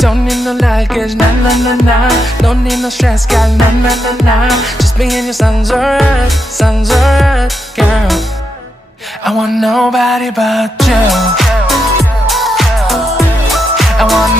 Don't need no luggage, nah, nah, nah, nah. Don't need no stress, girl, nah, nah, nah. Just me and your sounds alright, sounds alright, girl. I want nobody but you. I want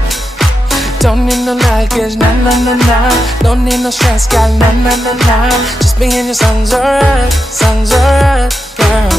Don't need no luggage, nah, nah, nah, nah. Don't need no stress, girl, nah, nah, nah, nah. Just me and your sounds alright, sounds alright, girl.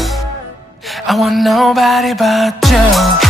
I want nobody but you.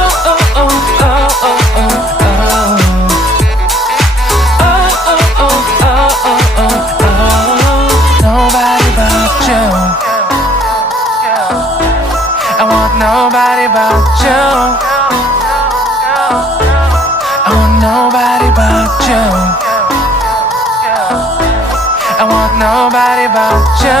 Nobody but you.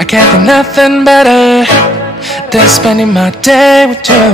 I can't think nothing better than spending my day with you.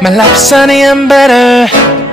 My life's sunny and better.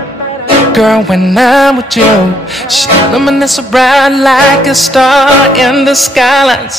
Girl, when I'm with you, she illuminates so bright like a star in the skylines.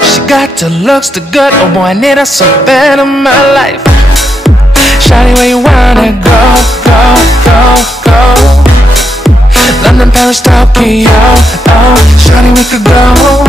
She got the looks, the good, oh boy, I need her so bad in my life. Shawty, where you wanna go, go, go, go? London, Paris, Tokyo, oh, Shawty, we could go.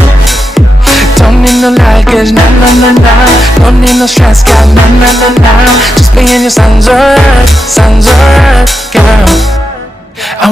Don't need no luggage, nah, nah, nah, nah. Don't need no stress, girl, nah, nah, nah, nah. Just me and your sounds alright, sounds alright,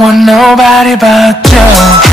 want nobody but you.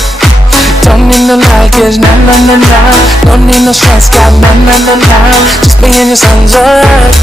Don't need no luggage, nah nah nah nah. Don't need no stress, got nah nah nah nah. Just me and your son's alright,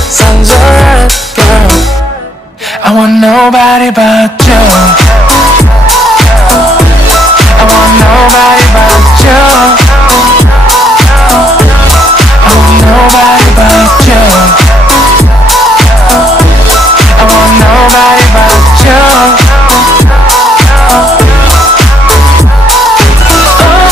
alright, girl. I want nobody but you.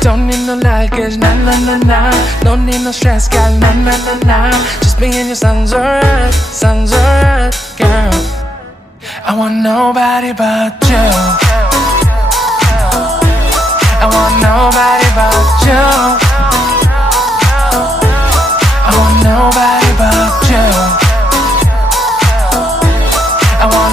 Don't need no luggage, nah nah nah nah. Don't need no stress, gal, nah nah nah nah. Just me and your son's alright, son's alright, girl. I want nobody but you. I want nobody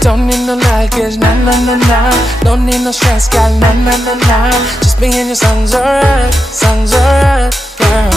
don't need no luggage, nah nah nah nah. Don't need no stress, got nah nah nah nah. Just me and your son's alright, son's alright, girl.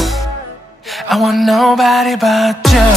I want nobody but you.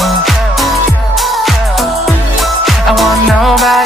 I want nobody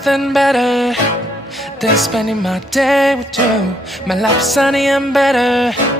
nothing better than spending my day with you. My life is sunny and better.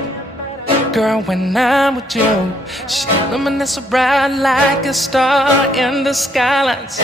Girl, when I'm with you, she luminous so bright like a star in the skylines.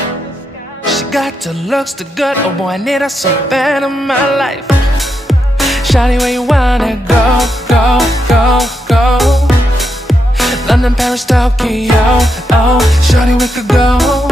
She got the looks, the good. Oh boy, I need her so bad in my life. Shawty, where you wanna go, go, go, go? London, Paris, Tokyo. Oh, shorty, we could go.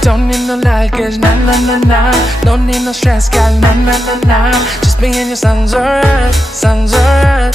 Don't need no luggage, nah nah nah nah. Don't need no stress, girl, nah nah nah nah. Just me and your sounds alright, sounds alright,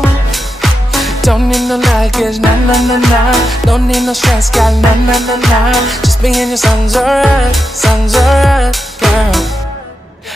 Don't need no luggage, nah, nah, nah, nah. Don't need no stress, girl, nah, nah, nah, nah. Just me and your sounds alright, sounds alright, girl.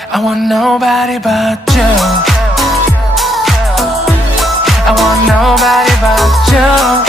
I want nobody but you. I want nobody but you.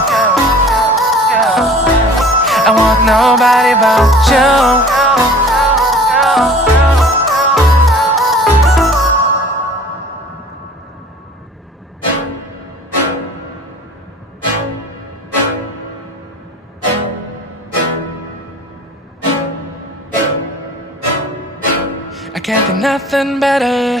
Nothing better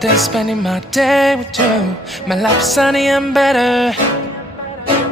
than spending my day with you. My life's sunny and better,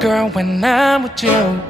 girl, when I'm with you.